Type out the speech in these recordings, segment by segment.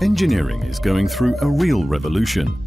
Engineering is going through a real revolution.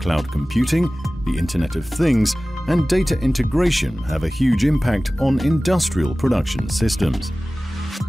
Cloud computing, the Internet of Things, and data integration have a huge impact on industrial production systems.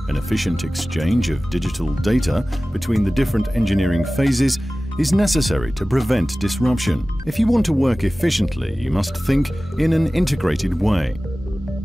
An efficient exchange of digital data between the different engineering phases is necessary to prevent disruption. If you want to work efficiently, you must think in an integrated way.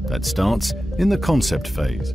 That starts in the concept phase.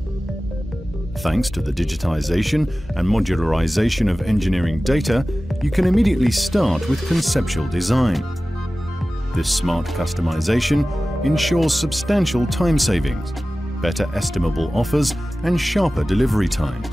Thanks to the digitization and modularization of engineering data, you can immediately start with conceptual design. This smart customization ensures substantial time savings, better estimable offers and sharper delivery times.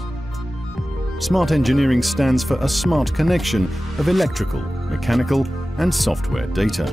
Smart engineering stands for a smart connection of electrical, mechanical and software data.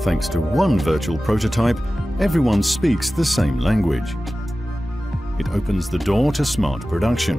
Thanks to one virtual prototype, everyone speaks the same language. It opens the door to smart production.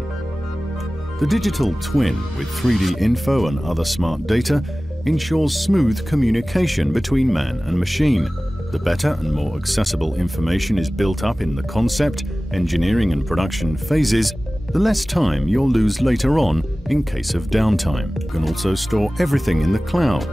The digital twin with 3D info and other smart data ensures smooth communication between man and machine. The better and more accessible information is built up in the concept, engineering and production phases, the less time you'll lose later on in case of downtime. You can also store everything in the cloud,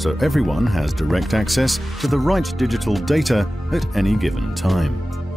so everyone has direct access to the right digital data at any given time.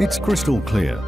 It's crystal clear.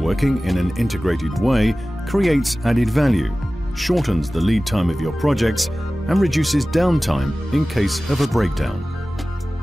Working in an integrated way creates added value, shortens the lead time of your projects, and reduces downtime in case of a breakdown.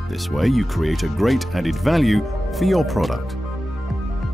This way you create a great added value for your product.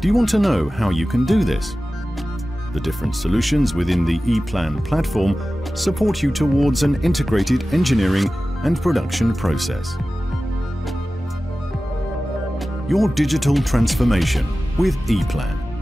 Do you want to know how you can do this? The different solutions within the EPLAN platform support you towards an integrated engineering and production process. Your digital transformation with EPLAN.